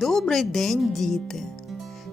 Добрий день, діти!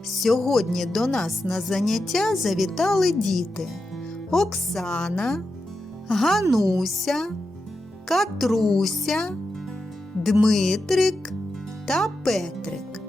Сьогодні до нас на заняття завітали діти Оксана, Гануся, Катруся, Дмитрик та Петрик.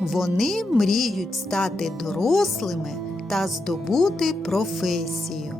Вони мріють стати дорослими та здобути професію.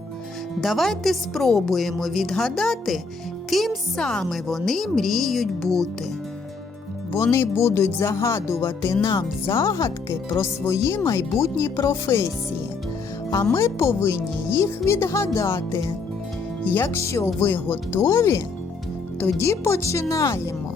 Давайте спробуємо відгадати, ким саме вони мріють бути. Вони будуть загадувати нам загадки про свої майбутні професії, а ми повинні їх відгадати. Якщо ви готові, тоді починаємо.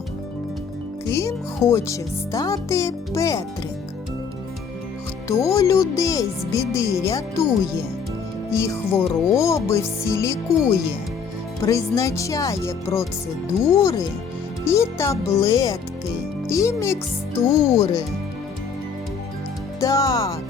Ким хоче стати Петрик? Хто людей з біди рятує і хвороби всі лікує, призначає процедури і таблетки, і мікстури. Так,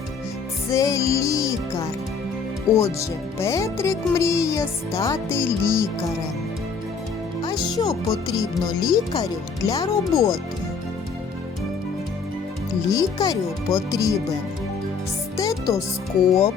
це лікар. Отже, Петрик мріє стати лікарем. А що потрібно лікарю для роботи? Лікарю потрібен стетоскоп,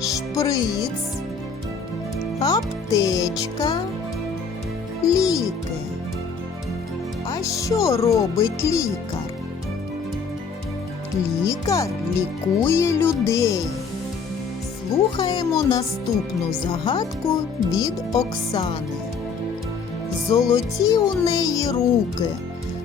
шприц, аптечка, ліки. Що робить лікар? Лікар лікує людей. Слухаємо наступну загадку від Оксани. Золоті у неї руки,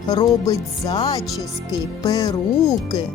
робить зачіски, перуки,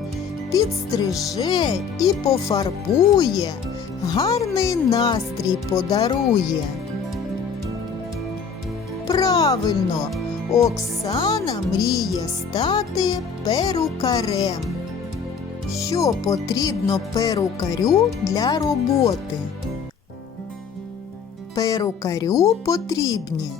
підстриже і пофарбує, гарний настрій подарує. Правильно, Оксана мріє стати перукарем. Що потрібно перукарю для роботи? Перукарю потрібні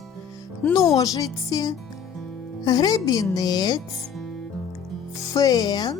ножиці, гребінець, фен,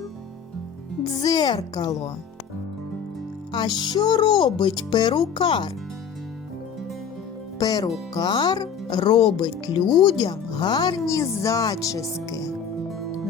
дзеркало. А що робить перукар? Перукар робить людям гарні зачіски.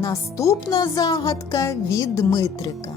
Наступна загадка від Дмитрика.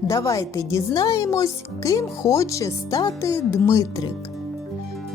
Давайте дізнаємось, ким хоче стати Дмитрик.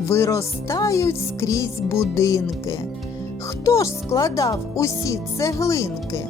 Виростають скрізь будинки. Хто ж складав усі цеглинки?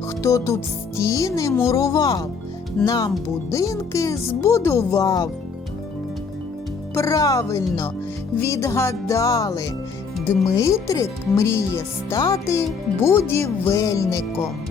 Хто тут стіни мурував, нам будинки збудував? Правильно, відгадали. Дмитрик мріє стати будівельником.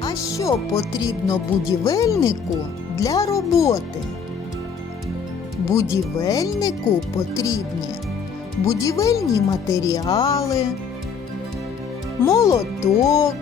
А що потрібно будівельнику для роботи? Будівельнику потрібні будівельні матеріали, молоток,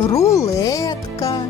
рулетка,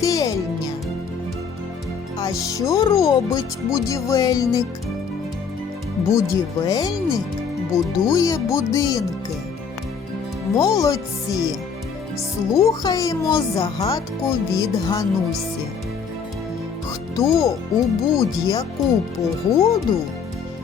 кельня. А що робить будівельник? Будівельник будує будинки. Молодці! Слухаємо загадку від Ганусі. Хто у будь-яку погоду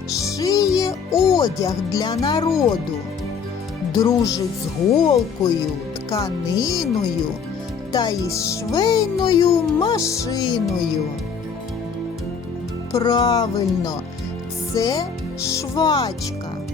шиє одяг для народу, дружить з голкою, тканиною та із швейною машиною? Правильно, це швачка.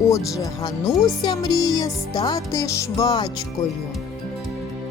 Отже, Гануся мріє стати швачкою.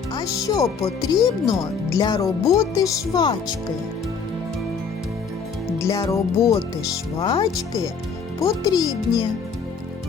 А що потрібно для роботи швачки? Для роботи швачки потрібні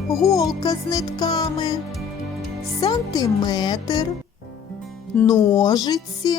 голка з нитками, сантиметр, ножиці,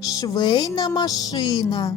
швейна машина.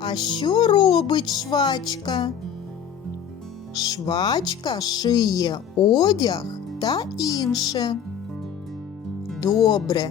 А що робить швачка? Швачка шиє одяг та інше. Добре,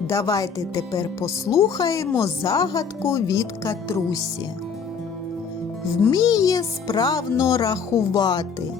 давайте тепер послухаємо загадку від Катрусі. Вміє справно рахувати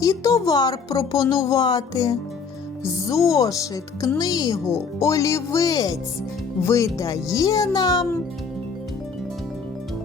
і товар пропонувати. Зошит, книгу, олівець видає нам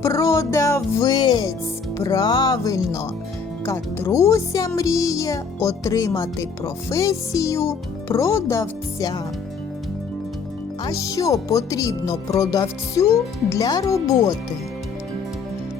продавець. Правильно, Катруся мріє отримати професію продавця. А що потрібно продавцю для роботи?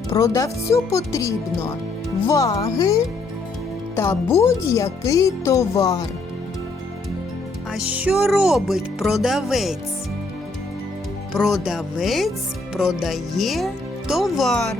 Продавцю потрібно ваги та будь-який товар. А що робить продавець? Продавець продає товар.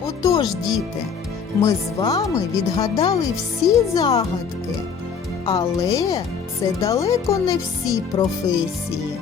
Отож, діти, ми з вами відгадали всі загадки, але це далеко не всі професії.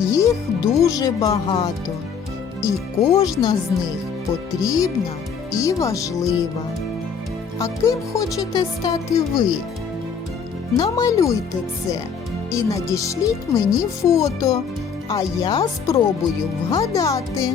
Їх дуже багато, і кожна з них потрібна і важлива. А ким хочете стати ви? Намалюйте це і надішліть мені фото, а я спробую вгадати.